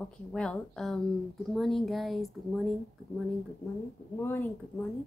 Okay, well, um, good morning guys. Good morning. Good morning. Good morning. Good morning. Good morning.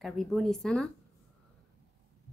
Karibuni sana.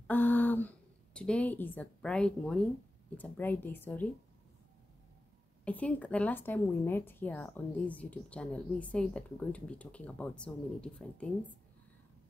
Um, today is a bright morning. It's a bright day, sorry. I think the last time we met here on this YouTube channel, we said that we're going to be talking about so many different things.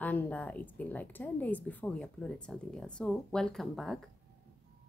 And uh, it's been like 10 days before we uploaded something else. So, welcome back.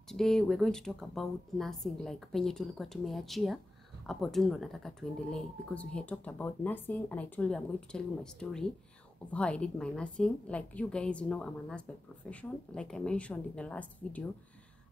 Today we're going to talk about nursing like penye tulikuwa tumeachia hapo tu ndo nataka tuendelee because we had talked about nursing and I told you I'm going to tell you my story of how I did my nursing. Like you guys you know I'm a nurse by profession. Like I mentioned in the last video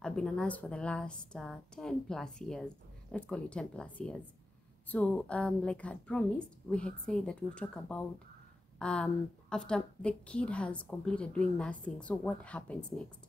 I've been a nurse for the last uh, 10 plus years. Let's call it 10 plus years. So um, like I had promised we had said that we'll talk about um, after the kid has completed doing nursing. So what happens next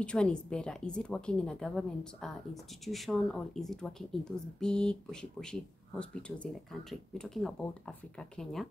which one is better? Is it working in a government uh, institution or is it working in those big poshy poshy hospitals in the country? We're talking about africa kenya.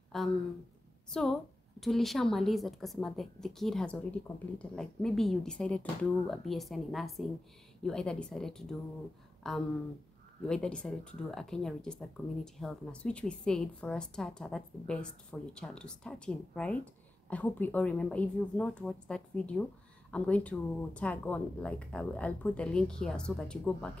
Um, so tulishamaliza tukasema the, the kid has already completed like maybe you decided to do a bsn in nursing you either decided to do um, you either decided to do a kenya registered community health nurse which we said for a starter that's the best for your child to start in right? I hope we all remember. If you've not watched that video I'm going to tag on, like, I'll, I'll put the link here so that you go back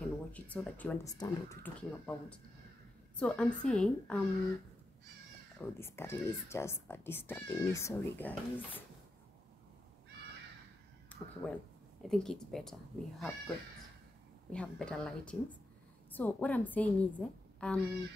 and watch it so that you understand what we're talking about. So I'm saying, um, oh, this curtain is just uh, disturbing me. Sorry, guys. Okay, well, I think it's better. We have good, we have better lightings. So what I'm saying is, eh, um,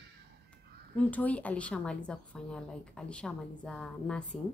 mtoi alishamaliza kufanya like alishamaliza nursing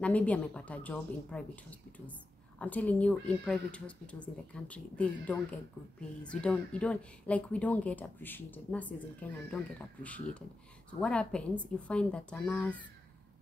na maybe amepata job in private hospitals I'm telling you, in private hospitals in the country, they don't get good pays. We don't, you don't, like, we don't get appreciated. Nurses in Kenya, don't get appreciated. So what happens? You find that a nurse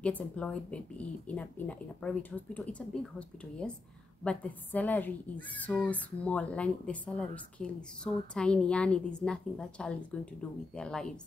gets employed maybe in a, in a, in a private hospital. It's a big hospital, yes, but the salary is so small. Like, the salary scale is so tiny. Yani, there's nothing that child is going to do with their lives.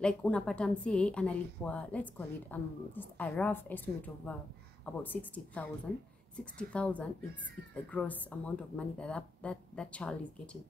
Like, unapata msee analipwa, let's call it um just a rough estimate of uh, about 60,000 60,000 it's it's the gross amount of money that, that that child is getting.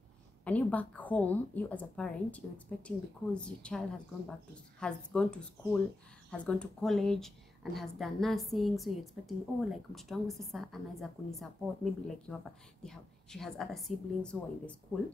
And you back home you as a parent you're expecting because your child has gone back to has gone to school has gone to college and has done nursing so you're expecting oh like mtoto wangu sasa anaweza kunisupport. Maybe like you have a, they have she has other siblings who are in the school.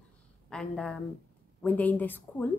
And um, when they're in the school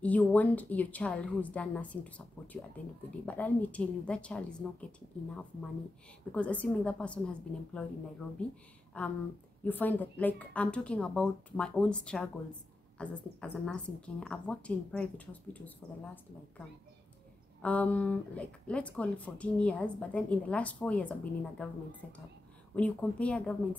you want your child who's done nothing to support you at the end of the day. But let me tell you, that child is not getting enough money because assuming that person has been employed in Nairobi, um, you find that like I'm talking about my own struggles as a, as a nurse in Kenya. I've worked in private hospitals for the last like um, um like let's call it 14 years, but then in the last four years I've been in a government setup. When you compare a government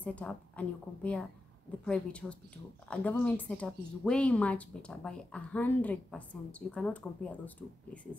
setup and you compare the private hospital. A government setup is way much better by a hundred percent. You cannot compare those two places.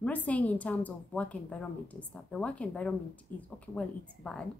I'm not saying in terms of work environment and stuff. The work environment is okay, well, it's bad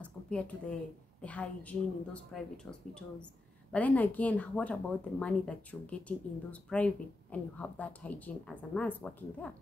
as compared to the, the hygiene in those private hospitals. But then again, what about the money that you're getting in those private and you have that hygiene as a nurse working there?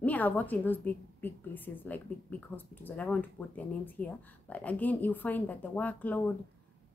Me, I've worked in those big, big places like big, big hospitals. I don't want to put their names here. But again, you find that the workload,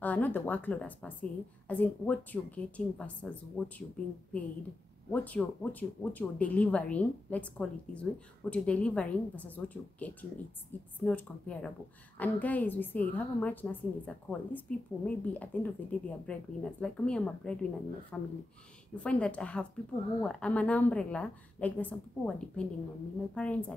uh, not the workload as per se, as in what you're getting versus what you're being paid, what you're what you what you're delivering. Let's call it this way: what you're delivering versus what you're getting. It's it's not comparable. And guys, we say how much nothing is a call. These people maybe at the end of the day they are breadwinners. Like me, I'm a breadwinner in my family. You find that I have people who are I'm an umbrella. Like there's some people who are depending on me. My parents are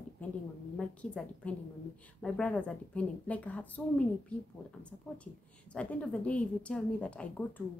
depending on me. My kids are depending on me. My brothers are depending. Like I have so many people I'm supporting. So at the end of the day, if you tell me that I go to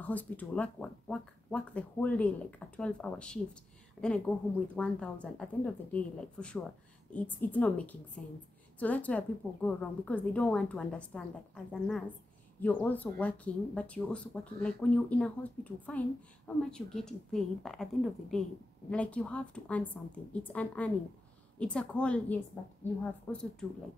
a hospital, work, work, work, work the whole day, like a 12 hour shift, then I go home with 1,000, at the end of the day, like for sure, it's, it's not making sense. So that's where people go wrong because they don't want to understand that as a nurse, you're also working, but you're also working, like when you're in a hospital, fine, how much you're getting paid, but at the end of the day, like you have to earn something. It's an earning it's a call yes but you have also to like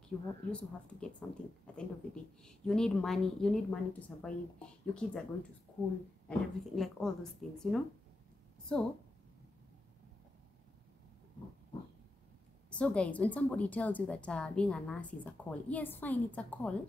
you have you also have to get something at the end of the day. You need money you need money to survive. Your kids are going to school and everything like all those things you know? So so guys when somebody tells you that uh, being a nurse is a call yes fine it's a call.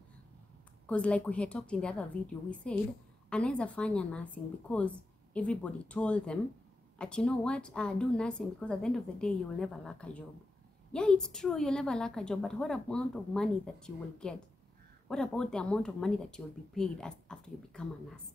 Because like we had talked in the other video we said anaweza fanya nursing because everybody told them at you know what uh, do nursing because at the end of the day you will never lack a job yeah it's true you'll never lack a job but what amount of money that you will get? What about the amount of money that you'll be paid as after you become a nurse?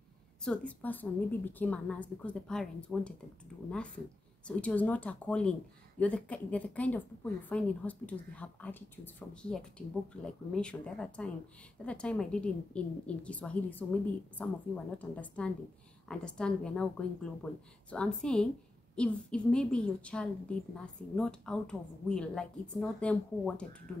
So this person maybe became a nurse because the parents wanted them to do nothing so it was not a calling. You're the, they're the kind of people you find in hospitals. They have attitudes from here to timbuktu like we mentioned the other time. The other time i did in, in, in kiswahili so maybe some of you are not understanding understand we are now going global. So i'm saying if if maybe your child did nursing not out of will like it's not them who wanted to do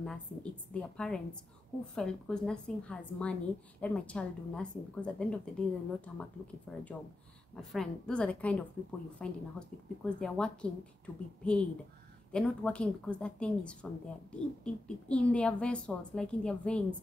nursing it's their parents who felt because nursing has money let my child do nursing because at the end of the day they're not tarmac looking for a job. My friend those are the kind of people you find in a hospital because they're working to be paid. They're not working because that thing is from their deep deep deep in their vessels like in their veins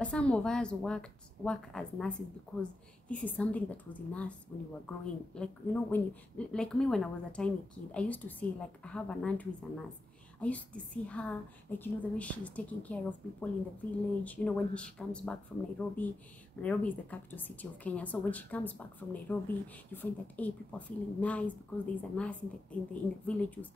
but some of us worked work as nurses because this is something that was in us when we were growing. Like you know when you like me when i was a tiny kid i used to see like i have an aunt who is a nurse. I used to see her like you know the way she's taking care of people in the village you know when he, she comes back from nairobi nairobi is the capital city of kenya. So when she comes back from nairobi you find that hey people are feeling nice because there's a nurse in the in the, in the village who's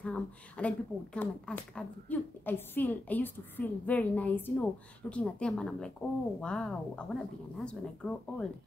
come. And then people would come and ask you i feel i used to feel very nice you know looking at them and i'm like oh wow i want to be a nurse when i grow old.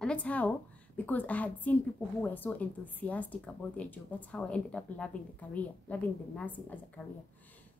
And that's how because i had seen people who were so enthusiastic about their job that's how i ended up loving the career loving the nursing as a career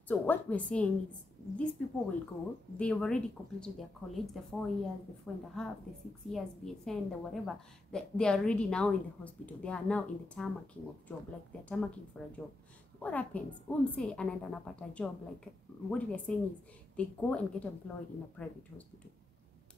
so what we're saying is these people will go. They've already completed their college the four years the four and a half the six years bsn the whatever. They, they are already now in the hospital. They are now in the tarmacking of job like they're tarmacking for a job. What happens? Um say umse anaenda anapata job like what we are saying is they go and get employed in a private hospital.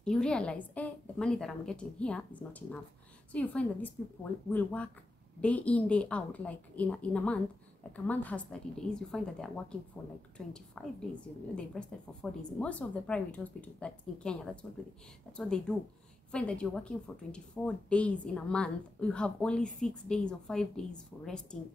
You realize eh, the money that i'm getting here is not enough. So you find that these people will work day in day out like in a, in a month like a month has 30 days you find that they're working for like 25 days you know, they've rested for four days most of the private hospitals that in kenya that's what they that's what they do you find that you're working for 24 days in a month you have only six days or five days for resting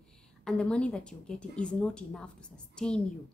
and the money that you're getting is not enough to sustain you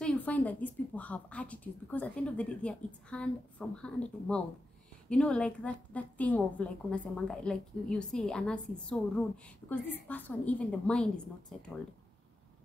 so you find that these people have attitudes because at the end of the day, they are, it's hand from hand to mouth. You know, like that that thing of like unasemanga, like you, you say a nurse is so rude because this person even the mind is not settled.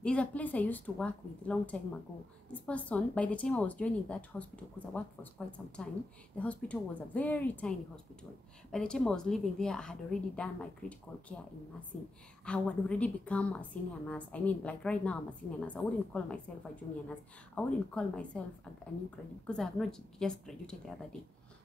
There's a place I used to work with a long time ago. This person, by the time I was joining that hospital, because I worked for quite some time, the hospital was a very tiny hospital. By the time I was living there, I had already done my critical care in nursing. I had already become a senior nurse. I mean, like right now, I'm a senior nurse. I wouldn't call myself a junior nurse. I wouldn't call myself a, a new graduate because I have not just graduated the other day.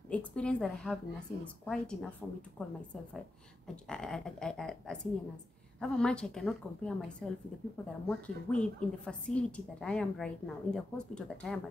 The experience that I have in nursing is quite enough for me to call myself a, a, a, a, a senior nurse. However much I cannot compare myself with the people that I'm working with in the facility that I am right now, in the hospital that I am uh,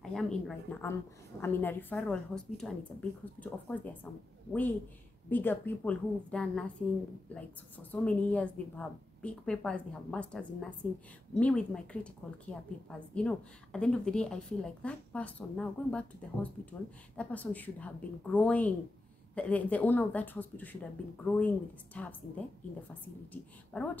I am in right now. I'm I'm in a referral hospital and it's a big hospital. Of course, there are some way bigger people who've done nursing like for so many years. They have big papers, they have masters in nursing. Me with my critical care papers, you know, at the end of the day, I feel like that person now going back to the hospital, that person should have been growing the, the, the, owner of that hospital should have been growing with the staffs in the in the facility. But what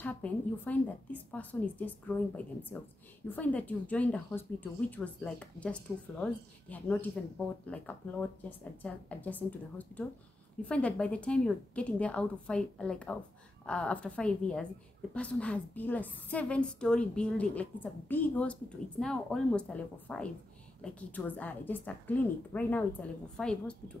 happened you find that this person is just growing by themselves. You find that you've joined a hospital which was like just two floors. They had not even bought like a plot just adjust, adjacent to the hospital. You find that by the time you're getting there out of five like out uh, after five years the person has built a seven story building. Like it's a big hospital. It's now almost a level five like it was uh, just a clinic. Right now it's a level 5 hospital.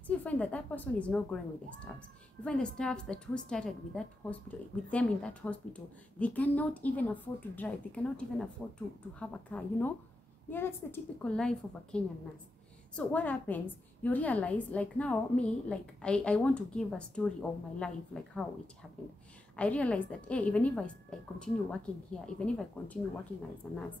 So you find that that person is not growing with their staffs. You find the staffs that who started with that hospital with them in that hospital they cannot even afford to drive. They cannot even afford to, to have a car you know? Yeah that's the typical life of a kenyan nurse. So what happens you realize like now me like i, I want to give a story of my life like how it happened. I realized that hey, even if I, I continue working here even if i continue working as a nurse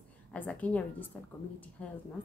as a kenya registered community health nurse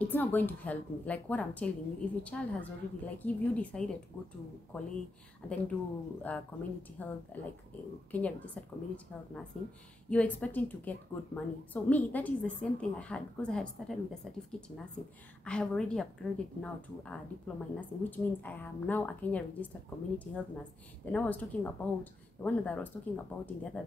it's not going to help me. Like what i'm telling you if your child has already like if you decided to go to college and then do uh, community health like uh, kenya registered community health nursing you're expecting to get good money so me that is the same thing i had because i had started with a certificate in nursing i have already upgraded now to a diploma in nursing which means i am now a kenya registered community health nurse then i was talking about the one that I was talking about in the other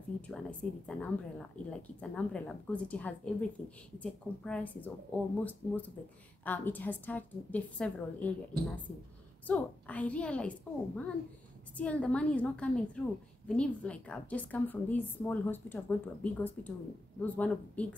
video, and I said it's an umbrella, like it's an umbrella because it has everything. It comprises of almost most of it. Um, it has touched several area in nursing. So I realized, oh man, still the money is not coming through. Even if like I've just come from this small hospital, I've gone to a big hospital, those one of the big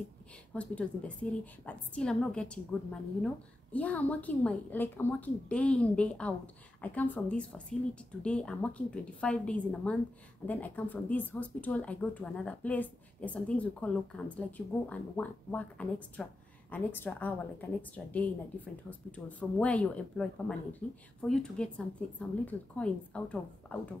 hospitals in the city, but still I'm not getting good money, you know. Yeah, I'm working my like I'm working day in, day out. I come from this facility today, I'm working 25 days in a month, and then I come from this hospital, I go to another place. There's some things we call locums, like you go and work an extra an extra hour, like an extra day in a different hospital from where you're employed permanently for you to get something, some little coins out of, out of,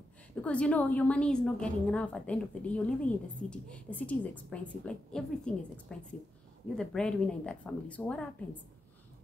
because you know your money is not getting enough at the end of the day. You're living in the city. The city is expensive. Like everything is expensive. You're the breadwinner in that family. So what happens?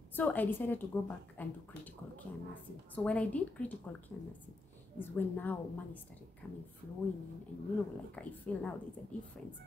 So I decided to go back and do critical care nursing. So when I did critical care nursing, is when now money started coming flowing in, and you know, like I feel now there's a difference.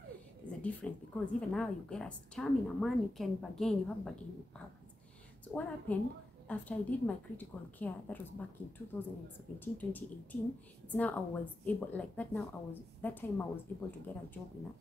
There's a difference because even now you get a stamina, man, you can bargain, you have bargaining powers. So what happened after I did my critical care, that was back in 2017, 2018, it's now I was able, like that now I was, that time I was able to get a job in a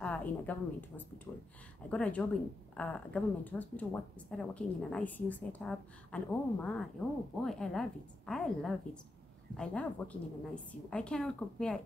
uh, in a government hospital. I got a job in uh, a government hospital. What started working in an ICU setup, and oh my, oh boy, I love it. I love it. I love working in an ICU. I cannot compare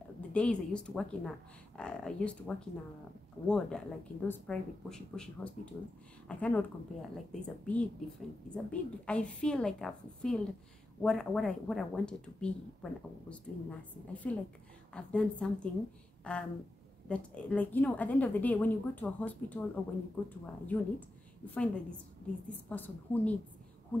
the days I used to work in a, uh, I used to work in a ward like in those private pushy pushy hospitals. I cannot compare. Like there's a big difference. There's a big. I feel like I've fulfilled what what I what I wanted to be when I was doing nursing. I feel like I've done something. Um, that like you know at the end of the day when you go to a hospital or when you go to a unit you find that this this person who needs who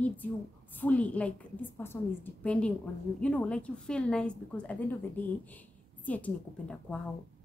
needs you fully like this person is depending on you. You know like you feel nice because at the end of the day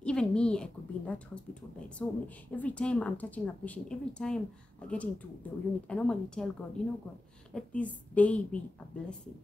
even me i could be in that hospital bed. So every time i'm touching a patient every time i get into the unit i normally tell god you know god let this day be a blessing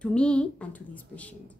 to me and to this patient.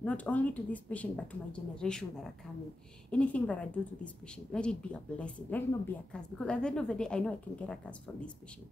Not only to this patient but to my generation that are coming. Anything that i do to this patient let it be a blessing. Let it not be a curse because at the end of the day i know i can get a curse from this patient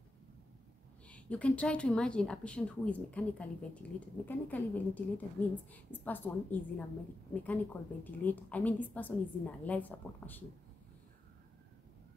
you can try to imagine a patient who is mechanically ventilated. Mechanically ventilated means this person is in a me- mechanical ventilator. I mean this person is in a life support machine.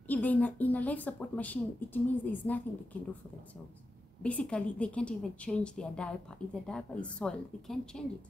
If they're in a, in a life support machine it means there is nothing they can do for themselves. Basically they can't even change their diaper. If the diaper is soiled they can't change it.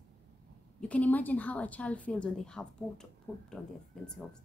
You can imagine how a child feels when they have pooped, pooped on their, themselves.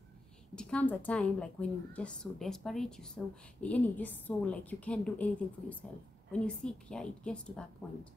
It comes a time like when you're just so desperate, you so and you just so like you can't do anything for yourself. When you're sick, yeah, it gets to that point.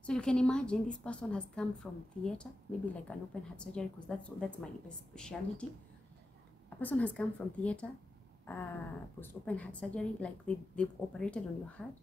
So you can imagine this person has come from theater, maybe like an open heart surgery, because that's that's my specialty. A person has come from theater, uh, post open heart surgery, like they, they've operated on your heart,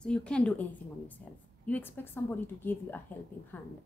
so you can't do anything on yourself. You expect somebody to give you a helping hand.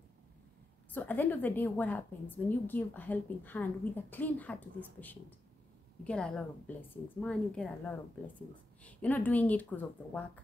So at the end of the day, what happens when you give a helping hand with a clean heart to this patient? You get a lot of blessings. Man, you get a lot of blessings. You're not doing it because of the work,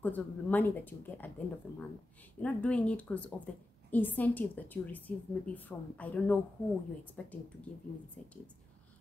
because of the money that you get at the end of the month. You're not doing it because of the incentive that you receive maybe from I don't know who you're expecting to give you incentives.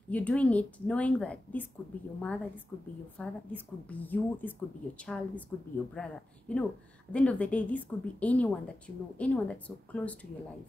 You're doing it knowing that this could be your mother, this could be your father, this could be you, this could be your child, this could be your brother. You know, at the end of the day, this could be anyone that you know, anyone that's so close to your life.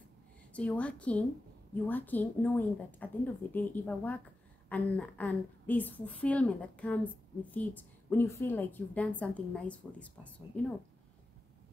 So you're working, you're working knowing that at the end of the day, if I work and and there's fulfillment that comes with it when you feel like you've done something nice for this person, you know.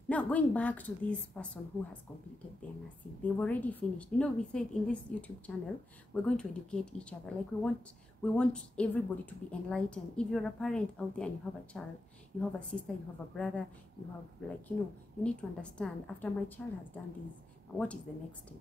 Now going back to this person who has completed their nursing, they've already finished. You know, we said in this YouTube channel, we're going to educate each other. Like we want we want everybody to be enlightened. If you're a parent out there and you have a child, you have a sister, you have a brother, you have like, you know, you need to understand after my child has done this, what is the next step?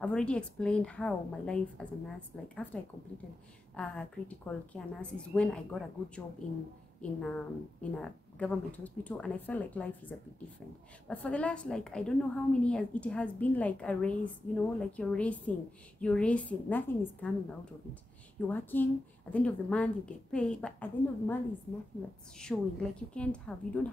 I've already explained how my life as a nurse, like after I completed uh, critical care nurse, is when I got a good job in in um, in a government hospital, and I felt like life is a bit different. But for the last like I don't know how many years, it has been like a race. You know, like you're racing, you're racing. Nothing is coming out of it. You're working. At the end of the month, you get paid, but at the end of the month, is nothing that's showing. Like you can't have, you don't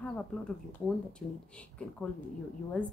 have a plot of your own that you need. You can call your yours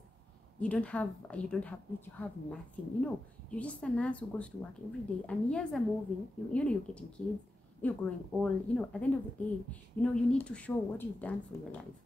you don't have you don't have like you have nothing you know you're just a nurse who goes to work every day and years are moving you, you know you're getting kids you're growing old you know at the end of the day you know you need to show what you've done for your life.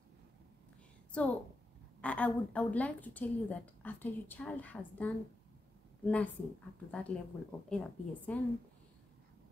So I, I would i would like to tell you that after your child has done nursing up to that level of either bsn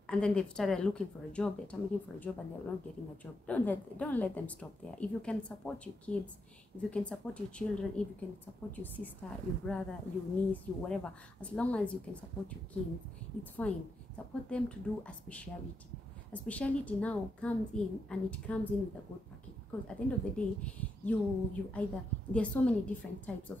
and then they've started looking for a job they're looking for a job and they're not getting a job don't let don't let them stop there. If you can support your kids if you can support your children if you can support your sister your brother your niece your whatever as long as you can support your kids it's fine. Support them to do a speciality a speciality now comes in and it comes in with a good package because at the end of the day you you either there's so many different types of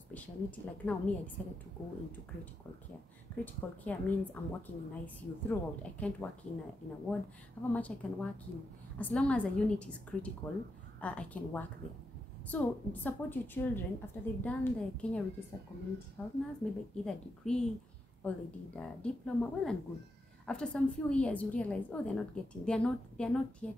speciality. Like now me i decided to go into critical care. Critical care means i'm working in icu throughout. I can't work in a, in a ward. However much i can work in as long as a unit is critical uh, i can work there. So support your children after they've done the kenya registered community health nurse maybe either degree or they did a diploma well and good after some few years you realize oh they're not getting they're not they're not yet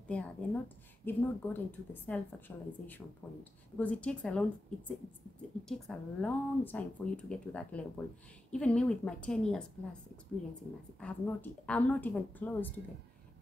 there. They're not they've not gotten to the self-actualization point. Because it takes a long it's, it's, it takes a long time for you to get to that level. Even me with my 10 years plus experience in nursing i have not i'm not even close to the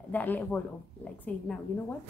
that level of like saying now you know what?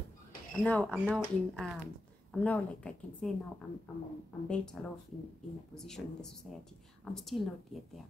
I'm now i'm now in um i'm now like i can say now i'm i'm, I'm better off in, in a position in the society. I'm still not yet there.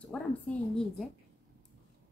So what i'm saying is eh,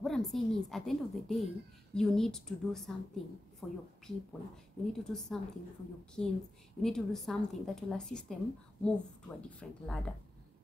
what I'm saying is, at the end of the day, you need to do something for your people. You need to do something for your kids. You need to do something that will assist them move to a different ladder.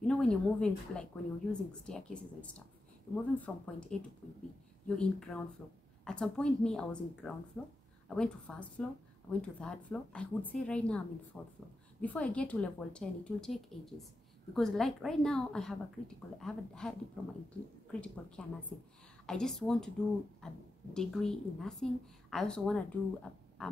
You know, when you're moving, like when you're using staircases and stuff, you're moving from point A to point B. You're in ground floor. At some point, me, I was in ground floor. I went to first floor. I went to third floor. I would say right now I'm in fourth floor. Before I get to level 10, it will take ages. Because like right now, I have a critical, I have a diploma in critical care nursing. I just want to do a degree in nursing. I also want to do a, a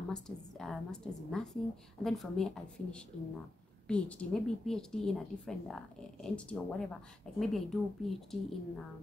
master's master's in nursing, and then from there I finish in uh, PhD. Maybe PhD in a different uh, entity or whatever. Like maybe I do PhD in um,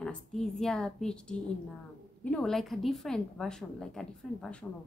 anesthesia, PhD in uh, you know like a different version, like a different version of.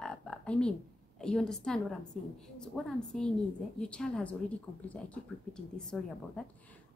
Uh, I mean, you understand what I'm saying. So what I'm saying is that your child has already completed. I keep repeating this. Sorry about that.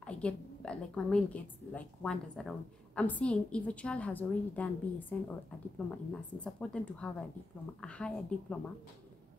I get like my mind gets like wanders around. I'm saying if a child has already done BSN or a diploma in nursing, support them to have a diploma, a higher diploma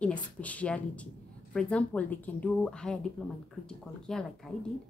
in a speciality. For example, they can do a higher diploma in critical care like I did.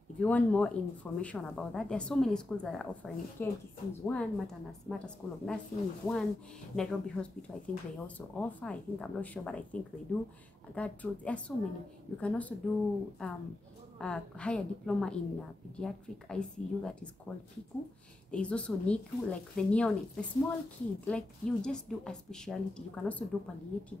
If you want more information about that, there are so many schools that are offering. KMTC is one, Mater, School of Nursing is one, Nairobi Hospital, I think they also offer. I think, I'm not sure, but I think they do. Gertrude, there are so many. You can also do um, a higher diploma in uh, pediatric ICU that is called PICU. There is also NICU, like the neonates, the small kids, like you just do a specialty. You can also do palliative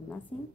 nursing.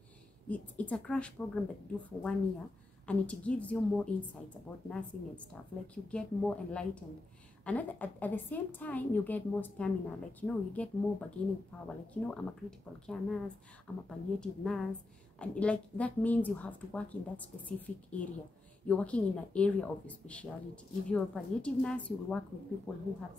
It's, it's a crash program that you do for one year and it gives you more insights about nursing and stuff. Like you get more enlightened. And at the, at, the same time, you get more stamina. Like, you know, you get more bargaining power. Like, you know, I'm a critical care nurse, I'm a palliative nurse. And like that means you have to work in that specific area you're working in an area of your speciality If you're a palliative nurse, you'll work with people who have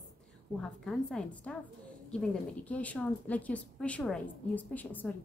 who have cancer and stuff, giving them medications. Like you're specialized, you're special sorry,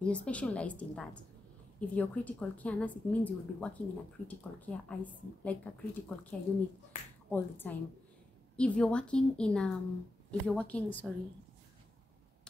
you're specialized in that. If you're critical care nurse, it means you will be working in a critical care IC, like a critical care unit all the time. If you're working in um if you're working sorry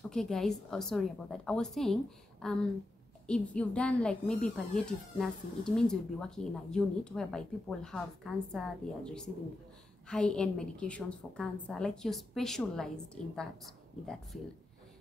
okay guys oh sorry about that i was saying um if you've done like maybe palliative nursing, it means you'll be working in a unit whereby people have cancer, they are receiving high-end medications for cancer. Like you're specialized in that in that field.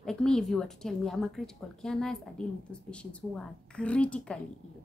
Like me, if you were to tell me I'm a critical care nurse, I deal with those patients who are critically ill.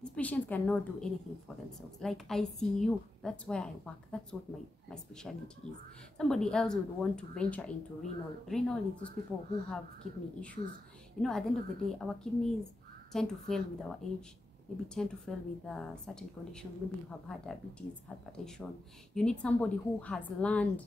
These patients cannot do anything for themselves. Like ICU, that's where I work. That's what my, my specialty is. Somebody else would want to venture into renal. Renal is those people who have kidney issues. You know, at the end of the day, our kidneys tend to fail with our age. Maybe tend to fail with certain conditions. Maybe you have had diabetes, hypertension. You need somebody who has learned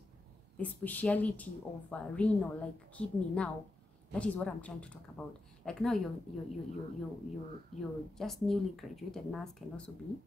the speciality of uh, renal, like kidney now. That is what I'm trying to talk about. Like now you you you you you you just newly graduated nurse can also be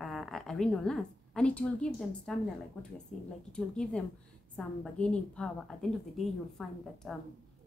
uh, a renal nurse. And it will give them stamina like what we are saying. Like it will give them some bargaining power. At the end of the day you'll find that um,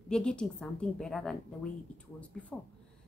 they're getting something better than the way it was before.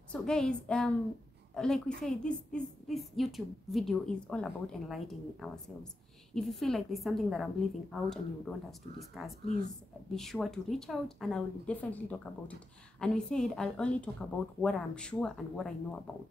So guys um like we say this this this youtube video is all about enlightening ourselves if you feel like there's something that i'm leaving out and you don't want us to discuss please be sure to reach out and i will definitely talk about it and we said i'll only talk about what i'm sure and what i know about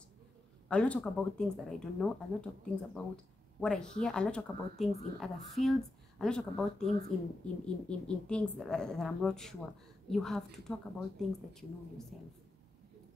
i'll not talk about things that i don't know i'll not talk things about what i hear i'll not talk about things in other fields I'll not talk about things in in in in, in things that, that I'm not sure. You have to talk about things that you know yourself.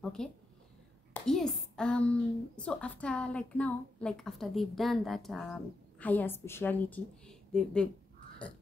Okay. Yes. Um. So after like now, like after they've done that um higher speciality, they they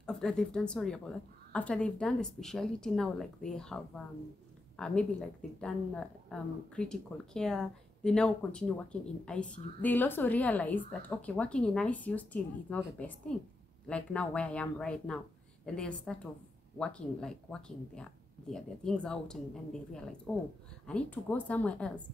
after they've done sorry about that. After they've done the speciality now, like they have um uh, maybe like they've done uh, um critical care they now continue working in ICU. They'll also realize that okay, working in ICU still is not the best thing. Like now where I am right now, then they'll start of working like working their their, their things out, and, and they realize oh, I need to go somewhere else.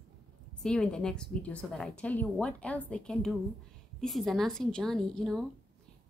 See you in the next video so that I tell you what else they can do. This is a nursing journey, you know.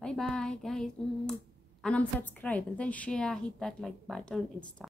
Bye bye, guys. Mm. And I'm subscribed and then share, hit that like button and stuff.